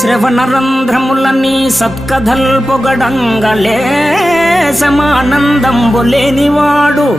శ్రవణరంధ్రములని సత్కథల్ పొగడంగలే సమానందంబు లేనివాడు.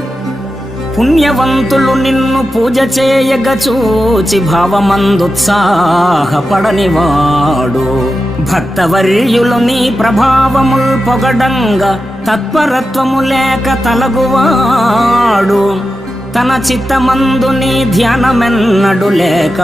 పుణ్యవంతులు నిన్ను పూజ చేయగ చూచి భావమందుత్సాహపడనివాడు. భక్తవర్యులు నీ ప్రభావముల్ పొగడంగా తత్పరత్వము లేక తలగువాడు. తన చిత్తమందు నీ ధ్యానమెన్నడు లేక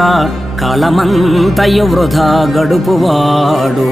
కాలమంతయు వృధా గడుపువాడు.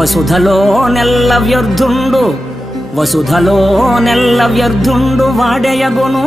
వసుధలో నెల్ల వ్యర్థుండు వసుధలో నెల్ల వ్యర్థుండు వాడయగును.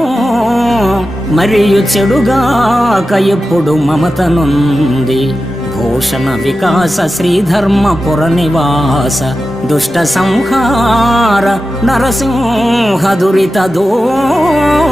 మరియు చెడుగాక ఎప్పుడు మమతనుంది. భూషణ వికాస శ్రీధర్మపుర నివాస దుష్ట సంహార నరసింహ దురిత దూరా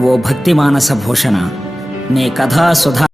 ఓ భక్తి మానస భూషణ. నీ కథా సుధా